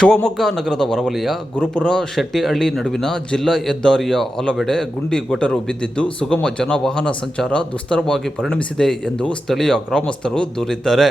ಶಿವಮೊಗ್ಗ ನಗರದ ಹೊರವಲಯ ಗುರುಪುರ ಶೆಟ್ಟಿಹಳ್ಳಿ ನಡುವಿನ ಜಿಲ್ಲಾ ಹೆದ್ದಾರಿಯ ಹಲವೆಡೆ ಗುಂಡಿ ಗೊಟರು ಬಿದ್ದಿದ್ದು ಸುಗಮ ಜನವಾಹನ ಸಂಚಾರ ದುಸ್ತರವಾಗಿ ಪರಿಣಮಿಸಿದೆ ಎಂದು ಸ್ಥಳೀಯ ಗ್ರಾಮಸ್ಥರು ದೂರಿದ್ದಾರೆ.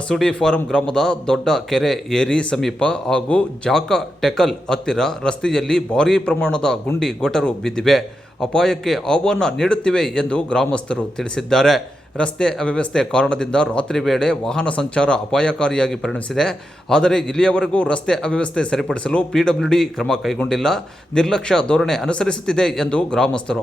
ಅಸುಡಿ ಫಾರಂ ಗ್ರಾಮದ ದೊಡ್ಡ ಕೆರೆ ಏರಿ ಸಮೀಪ ಹಾಗೂ ಜಾಕ ಟೆಕಲ್ ಹತ್ತಿರ ರಸ್ತೆಯಲ್ಲಿ ಭಾರೀ ಪ್ರಮಾಣದ ಗುಂಡಿ ಗೊಟರು ಬಿದ್ದಿವೆ. ಅಪಾಯಕ್ಕೆ ಆಹ್ವಾನ ನೀಡುತ್ತಿವೆ ಎಂದು ಗ್ರಾಮಸ್ಥರು ತಿಳಿಸಿದ್ದಾರೆ. ರಸ್ತೆ ಅವ್ಯವಸ್ಥೆ ಕಾರಣದಿಂದ ರಾತ್ರಿ ವೇಳೆ ವಾಹನ ಸಂಚಾರ ಅಪಾಯಕಾರಿಯಾಗಿ ಪರಿಣಮಿಸಿದೆ. ಆದರೆ ಇಲ್ಲಿಯವರೆಗೂ ರಸ್ತೆ ಅವ್ಯವಸ್ಥೆ ಸರಿಪಡಿಸಲು ಪಿಡಬ್ಲ್ಯೂಡಿ ಕ್ರಮ ಕೈಗೊಂಡಿಲ್ಲ. ನಿರ್ಲಕ್ಷ್ಯ ಧೋರಣೆ ಅನುಸರಿಸುತ್ತಿದೆ ಎಂದು ಗ್ರಾಮಸ್ಥರು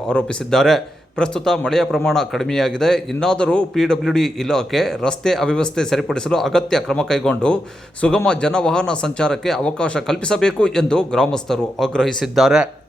ಆರೋಪಿಸಿದ್ದಾರೆ. ಪ್ರಸ್ತುತ ಮಳೆಯ ಪ್ರಮಾಣ ಕಡಿಮೆಯಾಗಿದೆ. ಇನ್ನಾದರೂ ಪಿಡಬ್ಲ್ಯೂಡಿ ಇಲಾಖೆ ರಸ್ತೆ ಅವ್ಯವಸ್ಥೆ ಸರಿಪಡಿಸಲು ಅಗತ್ಯ ಕ್ರಮ ಕೈಗೊಂಡು ಸುಗಮ ಜನವಾಹನ ಸಂಚಾರಕ್ಕೆ ಅವಕಾಶ ಕಲ್ಪಿಸಬೇಕು ಎಂದು ಗ್ರಾಮಸ್ಥರು ಆಗ್ರಹಿಸಿದ್ದಾರೆ.